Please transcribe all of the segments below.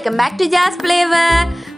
Welcome back to jazz flavour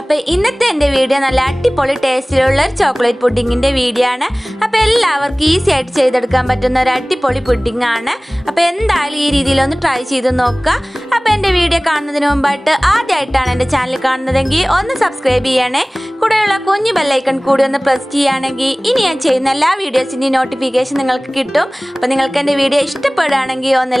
അപ്പോൾ ഇന്നത്തെ എന്റെ വീഡിയോ നല്ല അടിപൊളി ടേസ്റ്റിലുള്ള ഒരു ചോക്ലേറ്റ് പുഡിങ്ങിന്റെ വീഡിയോ ആണ്. അപ്പോൾ എല്ലാവർക്കും ഈസി ആയിട്ട് ചെയ്തെടുക്കാൻ പറ്റുന്ന ഒരു അടിപൊളി പുഡിംഗ് ആണ്. അപ്പോൾ എന്തായാലും ഈ രീതിയിലൊന്ന് ട്രൈ ചെയ്ത് നോക്കുക. അപ്പോൾ എന്റെ വീഡിയോ കാണുന്നതിന് മുമ്പായിട്ട് ആദ്യമായിട്ടാണ് എന്റെ ചാനൽ കാണുന്നതെങ്കിൽ ഒന്ന് സബ്സ്ക്രൈബ് ചെയ്യണേ. കൂടെയുള്ള കുഞ്ഞു ബെല്ലൈക്കൺ കൂടി ഒന്ന് പ്രസ് ചെയ്യുകയാണെങ്കിൽ ഇനി ഞാൻ ചെയ്യുന്ന എല്ലാ വീഡിയോസിന്റെയും നോട്ടിഫിക്കേഷൻ നിങ്ങൾക്ക് കിട്ടും. അപ്പോൾ നിങ്ങൾക്ക് എന്റെ വീഡിയോ ഇഷ്ടപ്പെടുകയാണെങ്കിൽ ഒന്ന്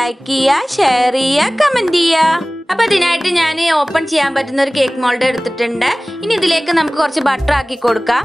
ലൈക്ക് ചെയ്യുക ഷെയർ ചെയ്യുക കമന്റ് ചെയ്യുക. അപ്പോൾ ഇതിനായിട്ട് ഞാൻ ഓപ്പൺ ചെയ്യാൻ പറ്റുന്ന ഒരു കേക്ക് മോൾഡ് എടുത്തിട്ടുണ്ട്. ഇനി ഇതിലേക്ക് നമുക്ക് കുറച്ച് ബട്ടർ ആക്കി കൊടുക്കാം.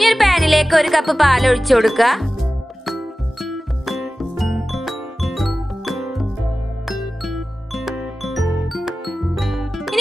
ഈ ഒരു പാനിലേക്ക് ഒരു കപ്പ് പാൽ ഒഴിച്ചു കൊടുക്കുക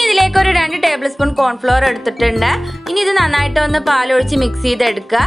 ഇതിലേക്ക് ഒരു രണ്ട് ടേബിൾ സ്പൂൺ കോൺഫ്ലോർ എടുത്തിട്ടുണ്ട്. ഇനി ഇത് നന്നായിട്ട് ഒന്ന് പാലൊഴിച്ച് മിക്സ് ചെയ്തെടുക്കുക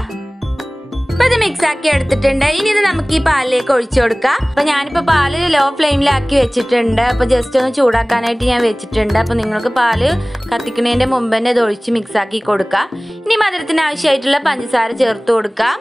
ഇപ്പൊ ഇത് മിക്സ് ആക്കി എടുത്തിട്ടുണ്ട്. ഇനി ഇത് നമുക്ക് ഈ പാലിലേക്ക് ഒഴിച്ചു കൊടുക്കാം. അപ്പൊ ഞാനിപ്പോ പാൽ ലോ ഫ്ലെയിമിലാക്കി വെച്ചിട്ടുണ്ട്. അപ്പൊ ജസ്റ്റ് ഒന്ന് ചൂടാക്കാനായിട്ട് ഞാൻ വെച്ചിട്ടുണ്ട്. അപ്പൊ നിങ്ങൾക്ക് പാൽ കത്തിക്കുന്നതിന്റെ മുമ്പ് തന്നെ ഇത് ഒഴിച്ച് മിക്സ് ആക്കി കൊടുക്കാം. ഇനി മധുരത്തിന് ആവശ്യമായിട്ടുള്ള പഞ്ചസാര ചേർത്ത് കൊടുക്കാം.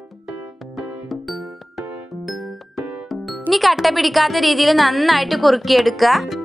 ഇനി കട്ട പിടിക്കാത്ത രീതിയിൽ നന്നായിട്ട് കുറുക്കിയെടുക്കുക.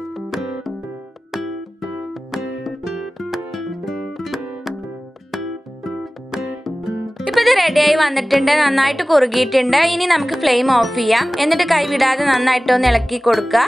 റെഡിയായി വന്നിട്ടുണ്ട് നന്നായിട്ട് കുറുകിയിട്ടുണ്ട്. ഇനി നമുക്ക് ഫ്ലെയിം ഓഫ് ചെയ്യാം. എന്നിട്ട് കൈ വിടാതെ നന്നായിട്ട് ഒന്ന് ഇളക്കി കൊടുക്കുക.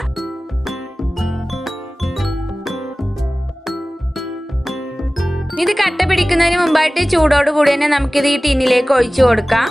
ഇത് കട്ട പിടിക്കുന്നതിന് മുമ്പായിട്ട് ചൂടോട് കൂടി തന്നെ നമുക്കിത് ഈ ടിന്നിലേക്ക് ഒഴിച്ചു കൊടുക്കാം.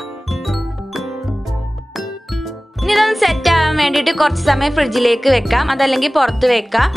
ഇനി ഇതൊന്ന് സെറ്റ് ആവാൻ വേണ്ടിയിട്ട് കുറച്ച് സമയം ഫ്രിഡ്ജിലേക്ക് വെക്കാം. അതല്ലെങ്കിൽ പുറത്ത് വെക്കാം.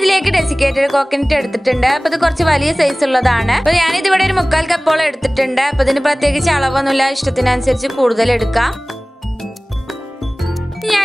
ഇതിലേക്ക് ഡെസിക്കേറ്റഡ് കോക്കനറ്റ് എടുത്തിട്ടുണ്ട്. അപ്പൊ ഇത് കുറച്ച് വലിയ സൈസ് ഉള്ളതാണ്. അപ്പൊ ഞാനിത് ഇവിടെ ഒരു മുക്കാൽ കപ്പോളം എടുത്തിട്ടുണ്ട്. അപ്പൊ ഇതിന് പ്രത്യേകിച്ച് അളവൊന്നുമില്ല. ഇഷ്ടത്തിനനുസരിച്ച് കൂടുതൽ എടുക്കാം.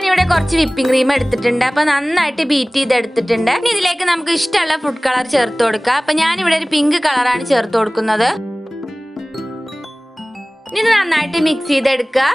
ഇവിടെ കുറച്ച് വിപ്പിംഗ് ക്രീം എടുത്തിട്ടുണ്ട്. അപ്പൊ നന്നായിട്ട് ബീറ്റ് ചെയ്ത് എടുത്തിട്ടുണ്ട്. ഇനി ഇതിലേക്ക് നമുക്ക് ഇഷ്ടമുള്ള ഫുഡ് കളർ ചേർത്ത് കൊടുക്കാം. അപ്പൊ ഞാനിവിടെ ഒരു പിങ്ക് കളറാണ് ചേർത്ത് കൊടുക്കുന്നത്. ഇനി നന്നായിട്ട് മിക്സ് ചെയ്തെടുക്കുക.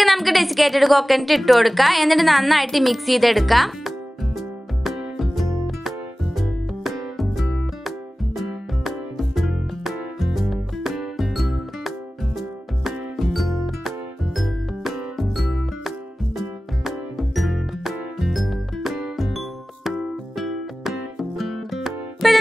ഇതിലേക്ക് നമുക്ക് ഡെസിക്കേറ്റഡ് കോക്കനട്ട് ഇട്ട് കൊടുക്കാം. എന്നിട്ട് നന്നായിട്ട് മിക്സ് ചെയ്തെടുക്കാം.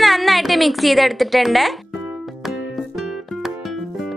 നന്നായിട്ട് മിക്സ് ചെയ്തെടുത്തിട്ടുണ്ട്.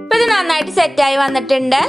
ഇപ്പൊ ഇത് നന്നായിട്ട് സെറ്റായി വന്നിട്ടുണ്ട്.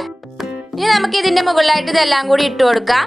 ഇനി നമുക്ക് ഇതിന്റെ മുകളിലായിട്ട് ഇതെല്ലാം കൂടി ഇട്ട് കൊടുക്കാം.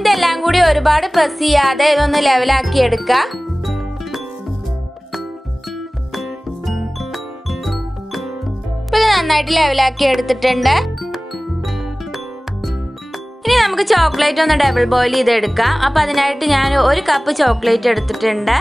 ഇതെല്ലാം കൂടി ഒരുപാട് പ്രസ് ചെയ്യാതെ ഇതൊന്ന് ലെവലാക്കി എടുക്ക. ഇപ്പൊ നന്നായിട്ട് ലെവലാക്കി എടുത്തിട്ടുണ്ട്. ഇനി നമുക്ക് ചോക്ലേറ്റ് ഒന്ന് ഡബിൾ ബോയിൽ ചെയ്തെടുക്കാം. അപ്പൊ അതിനായിട്ട് ഞാൻ ഒരു കപ്പ് ചോക്ലേറ്റ് എടുത്തിട്ടുണ്ട്.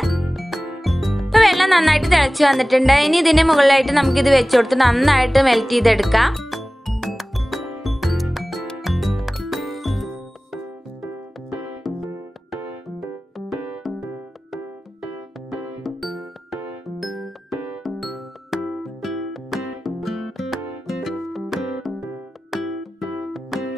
ഇപ്പൊ വെള്ളം നന്നായിട്ട് തിളച്ച് വന്നിട്ടുണ്ട്. ഇനി ഇതിന്റെ മുകളിലായിട്ട് നമുക്ക് ഇത് വെച്ച് കൊടുത്ത് നന്നായിട്ട് മെൽറ്റ് ചെയ്തെടുക്കാം.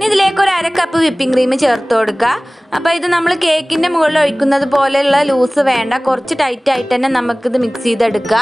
ഇതിലേക്ക് ഒരു അര കപ്പ് വിപ്പിംഗ് ക്രീം ചേർത്ത് കൊടുക്കുക. അപ്പോൾ ഇത് നമ്മൾ കേക്കിന്റെ മുകളിൽ ഒഴിക്കുന്നത് പോലെയുള്ള ലൂസ് വേണ്ട കുറച്ച് ടൈറ്റ് ആയിട്ട് തന്നെ നമുക്കിത് മിക്സ് ചെയ്തെടുക്കുക.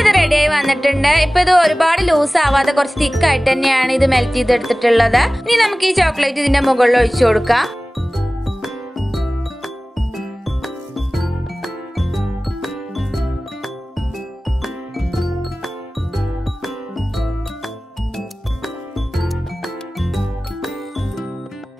ഇത് റെഡിയായി വന്നിട്ടുണ്ട്. ഇപ്പൊ ഇത് ഒരുപാട് ലൂസ് ആവാതെ കുറച്ച് തിക്കായിട്ട് തന്നെയാണ് ഇത് മെൽറ്റ് ചെയ്തെടുത്തിട്ടുള്ളത്. ഇനി നമുക്ക് ഈ ചോക്ലേറ്റ് ഇതിന്റെ മുകളിൽ ഒഴിച്ചു കൊടുക്കാം.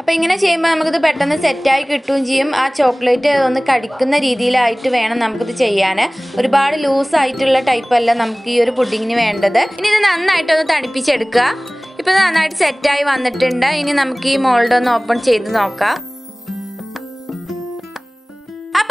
അപ്പോൾ ഇങ്ങനെ ചെയ്യുമ്പോൾ നമുക്കിത് പെട്ടെന്ന് സെറ്റായി കിട്ടുകയും ചെയ്യും. ആ ചോക്ലേറ്റ് ഒന്ന് കടിക്കുന്ന രീതിയിലായിട്ട് വേണം നമുക്കിത് ചെയ്യാൻ ഒരുപാട് ലൂസ് ആയിട്ടുള്ള ടൈപ്പ് അല്ല നമുക്ക് ഈ ഒരു പുഡിങ്ങിന് വേണ്ടത്. ഇനി ഇത് നന്നായിട്ടൊന്ന് തണുപ്പിച്ചെടുക്കുക. ഇപ്പോൾ നന്നായിട്ട് സെറ്റായി വന്നിട്ടുണ്ട്. ഇനി നമുക്ക് ഈ മോൾഡ് ഒന്ന് ഓപ്പൺ ചെയ്ത് നോക്കാം.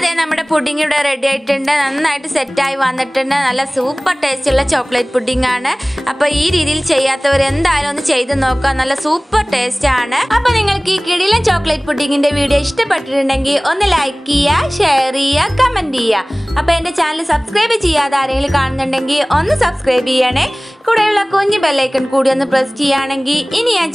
അതെ നമ്മുടെ പുഡിംഗ് ഇവിടെ റെഡി ആയിട്ടുണ്ട്. നന്നായിട്ട് സെറ്റായി വന്നിട്ടുണ്ട്. നല്ല സൂപ്പർ ടേസ്റ്റുള്ള ചോക്ലേറ്റ് പുഡിംഗ് ആണ്. അപ്പൊ ഈ രീതിയിൽ ചെയ്യാത്തവർ എന്തായാലും ഒന്ന് ചെയ്ത് നോക്കുക. നല്ല സൂപ്പർ ടേസ്റ്റ് ആണ്. അപ്പൊ നിങ്ങൾക്ക് ഈ കിടിലൻ ചോക്ലേറ്റ് പുഡിങ്ങിന്റെ വീഡിയോ ഇഷ്ടപ്പെട്ടിട്ടുണ്ടെങ്കിൽ ഒന്ന് ലൈക്ക് ചെയ്യുക ഷെയർ ചെയ്യുക കമന്റ് ചെയ്യുക. അപ്പൊ എന്റെ ചാനൽ സബ്സ്ക്രൈബ് ചെയ്യാതെ ആരെങ്കിലും കാണുന്നുണ്ടെങ്കിൽ ഒന്ന് സബ്സ്ക്രൈബ് ചെയ്യണേ. കൂടെയുള്ള കുഞ്ഞു ബെല്ലൈക്കൺ കൂടി ഒന്ന് പ്രസ് ചെയ്യുകയാണെങ്കിൽ ഇനി ഞാൻ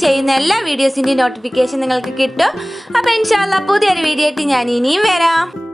ചെയ്യുന്ന എല്ലാ വീഡിയോസിന്റെയും നോട്ടിഫിക്കേഷൻ നിങ്ങൾക്ക് കിട്ടും. അപ്പൊ ഇൻഷാല്ല പുതിയൊരു വീഡിയോ ആയിട്ട് ഞാൻ ഇനിയും വരാം.